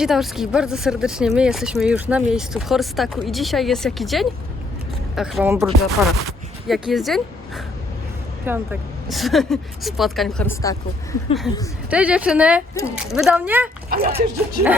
Witam wszystkich bardzo serdecznie. My jesteśmy już na miejscu w Horstaku i dzisiaj jest jaki dzień? A chyba mam brudny aparat. Jaki jest dzień? Piątek. Spotkań w Horstaku. Cześć dziewczyny! Wy do mnie? A ja też dziewczyna.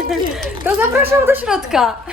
To zapraszam do środka.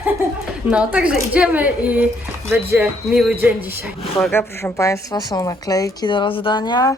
No, także idziemy i będzie miły dzień dzisiaj. Uwaga, proszę Państwa, są naklejki do rozdania.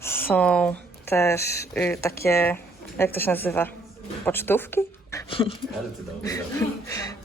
Są też y, takie, jak to się nazywa? Pocztówki?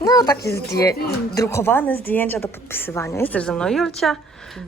No, takie zdję- drukowane zdjęcia do podpisywania. Jest też ze mną Julcia.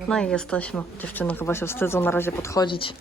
No i jesteśmy. Dziewczyny chyba się wstydzą na razie podchodzić.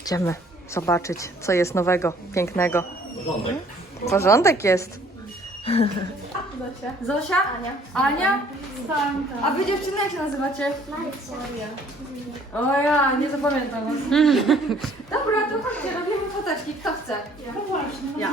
Idziemy zobaczyć, co jest nowego, pięknego. Porządek jest. Zosia. Zosia? Ania. Ania? A wy dziewczyny jak się nazywacie? O ja, nie zapamiętam was. Dobra, to chodźcie, robimy foteczki. Kto chce? Ja. Ja.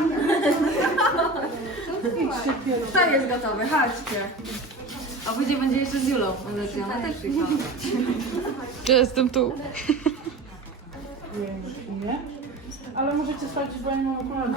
Kto jest gotowy? Chodźcie. A później będzie jeszcze z Julą. Ona też przyjechała. Jestem tu. Nie? Ale możecie stać, bo ja nie mam okularów.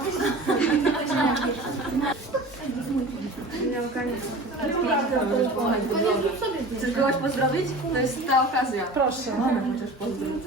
Chcesz kogoś pozdrowić? To jest ta okazja. Proszę. Chociaż pozdrowić.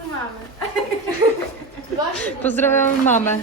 Pozdrawiam mamę.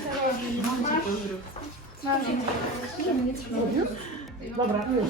Dobra, już.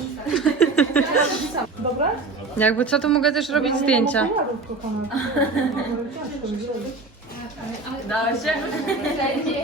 Dobra? Jakby co, to mogę też robić zdjęcia. Ciężko mi zrobić. Dało się?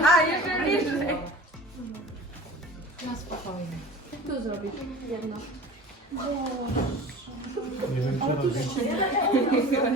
A, jeszcze bliżej.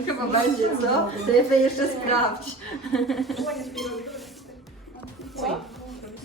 Chyba będzie, co? To lepiej jeszcze sprawdź.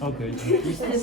Okej.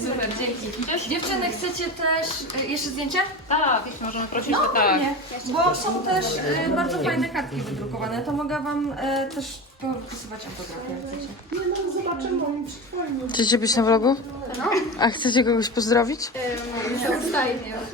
Super, dzięki. Dziewczyny, chcecie też y, jeszcze zdjęcie? Tak, jeśli możemy prosić, No, to tak. Nie, bo są też y, bardzo fajne kartki wydrukowane. To mogę wam y, też podpisywać autografy, jak chcecie. Nie no, moim czy twoim. Chcecie być na vlogu? No. A chcecie kogoś pozdrowić?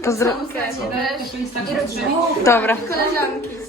Pozdro... Dobra.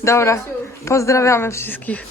Dobra. Pozdrawiamy wszystkich.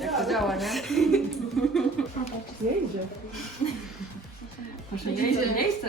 Jak to działa, nie? Nie Może nie idzie, nie idzie jeszcze.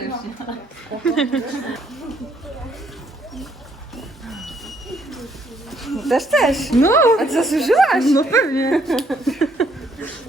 Też też. No, A ty zasłużyłaś? no pewnie.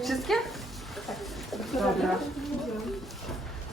Wszystkie? Dobra.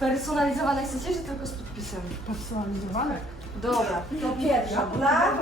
Personalizowane chcecie, czy tylko z podpisem? Personalizowane. Dobra, to pierwsza dla...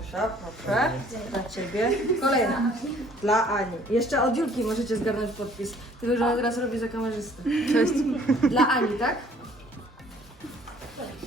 Proszę, proszę. Dla Ciebie. Kolejna. Dla Ani. Jeszcze od Julki możecie zgarnąć podpis. Tylko, że ona teraz robi za kamerzystę. Cześć. Dla Ani, tak?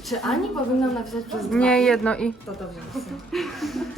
Czy Ani powinnam napisać przez dwa? Nie, jedno i. To to wziąć.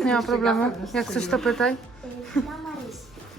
Nie ma problemu. Jak coś to pytaj.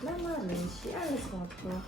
Dla Marysi, ale słodko.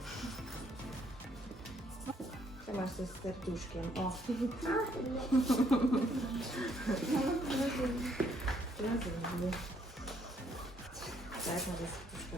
Co masz to z serduszkiem? O. Razem. Tak, może serduszko.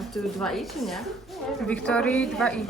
A tu dwa i czy nie? Wiktorii 2 i.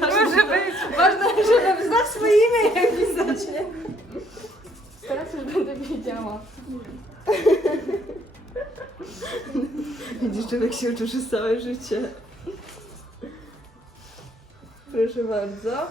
Może być. Ważne, żeby znać swoje imię, jak pisać, nie? Teraz już będę wiedziała. Widzisz, człowiek się uczy przez całe życie. Proszę bardzo.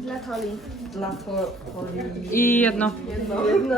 Dla Toli. Dla to poli. I jedno. Jedno. Jedno.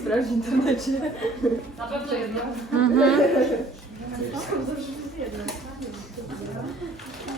Sprawdź w internecie.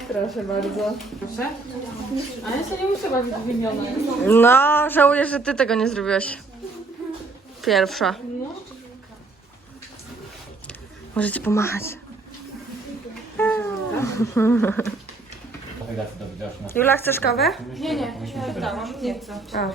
Proszę bardzo. Proszę. A ja się nie muszę być wymiona. No, żałuję, że ty tego nie zrobiłaś. Pierwsza. Możecie pomachać. Jula, chcesz kawę? Nie, nie, ja dałam, nie chcę. A.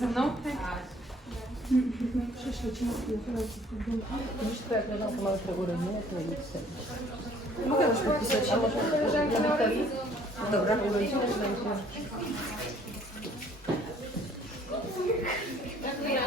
Ze mną? Mogę też podpisać. A może Dobra.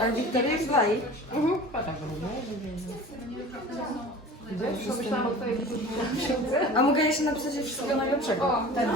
Ale Wiktoria już dwa i? Pomyślałam o twojej A mogę jeszcze napisać wszystkiego najlepszego. Ten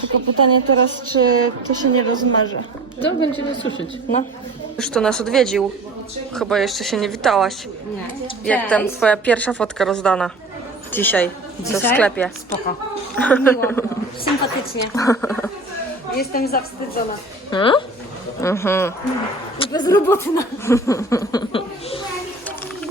Tylko pytanie teraz, czy to się nie rozmarza? To będziemy suszyć. No. Już to nas odwiedził. Chyba jeszcze się nie witałaś. Nie. Jak tam twoja pierwsza fotka rozdana? Dzisiaj. Co w sklepie. Spoko. Sympatycznie. Jestem zawstydzona. I bezrobotna.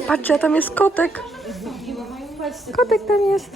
Patrzcie, tam jest kotek. Kotek tam jest.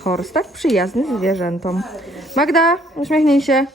Horst, tak przyjazny zwierzętom. Magda, uśmiechnij się.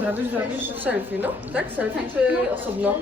Zrobisz, zrobisz selfie, no? Tak? Selfie czy osobno?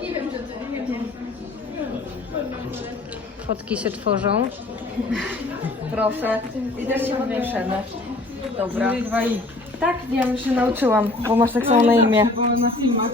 Fotki się tworzą. Proszę. I też się podpiszemy. Dobra. Tak, ja już się nauczyłam, bo masz tak samo na imię. Bo na filmach.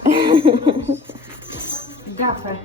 Gafę.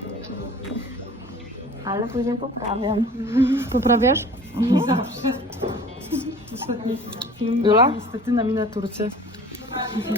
Ale później poprawiam. Poprawiasz? Ostatni film. Jula? Niestety na miniaturce.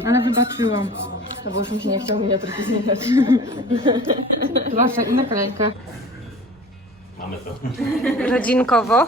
Ale wybaczyłam. No bo już mi się nie chciał miniaturki zmieniać. Proszę, i naklejkę. Rodzinkowo.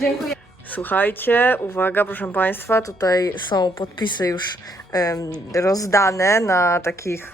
Dziękuję. Słuchajcie, uwaga, proszę Państwa, tutaj są podpisy już em, rozdane na takich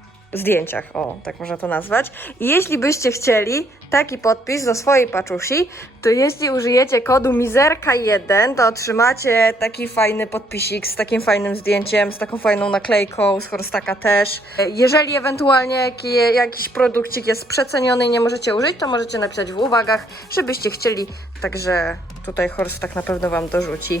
zdjęciach, o, tak można to nazwać. I jeśli byście chcieli taki podpis do swojej paczusi, to jeśli użyjecie kodu MIZERKA1, to otrzymacie taki fajny podpisik z takim fajnym zdjęciem, z taką fajną naklejką, z Horstaka też. Jeżeli ewentualnie jaki, jakiś produkcik jest przeceniony i nie możecie użyć, to możecie napisać w uwagach, żebyście chcieli, także tutaj Horstak na pewno Wam dorzuci.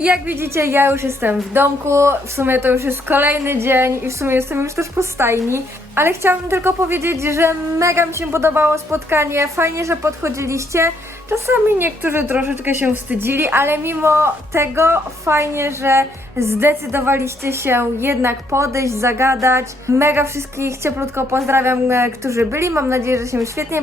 Jak widzicie, ja już jestem w domku. W sumie to już jest kolejny dzień i w sumie jestem już też po stajni. Ale chciałabym tylko powiedzieć, że mega mi się podobało spotkanie. Fajnie, że podchodziliście. Czasami niektórzy troszeczkę się wstydzili, ale mimo tego fajnie, że zdecydowaliście się jednak podejść, zagadać. Mega wszystkich cieplutko pozdrawiam, e, którzy byli. Mam nadzieję, że się świetnie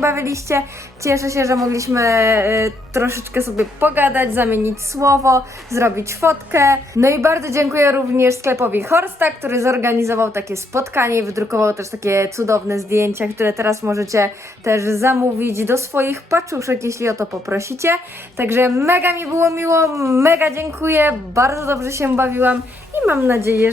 bawiliście. Cieszę się, że mogliśmy e, troszeczkę sobie pogadać, zamienić słowo, zrobić fotkę. No i bardzo dziękuję również sklepowi Horsta, który zorganizował takie spotkanie i wydrukował też takie cudowne zdjęcia, które teraz możecie też zamówić do swoich paczuszek, jeśli o to poprosicie. Także mega mi było miło, mega dziękuję, bardzo dobrze się bawiłam i mam nadzieję,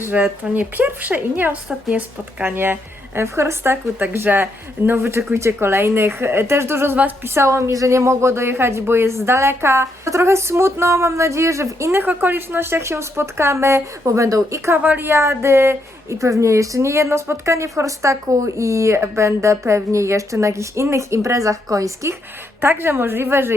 że to nie pierwsze i nie ostatnie spotkanie w Horstaku, także no wyczekujcie kolejnych. E, Też dużo z Was pisało mi, że nie mogło dojechać, bo jest z daleka. To trochę smutno, mam nadzieję, że w innych okolicznościach się spotkamy, bo będą i kawaliady, i pewnie jeszcze nie jedno spotkanie w Horstaku i będę pewnie jeszcze na jakichś innych imprezach końskich. Także możliwe, że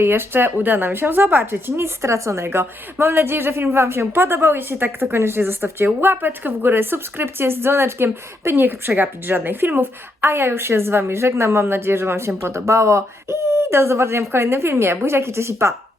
jeszcze uda nam się zobaczyć. Nic straconego. Mam nadzieję, że film Wam się podobał. Jeśli tak, to koniecznie zostawcie łapeczkę w górę, subskrypcję z dzwoneczkiem, by nie przegapić żadnych filmów. A ja już się z Wami żegnam. Mam nadzieję, że Wam się podobało. I do zobaczenia w kolejnym filmie. Buziaki, cześć i pa!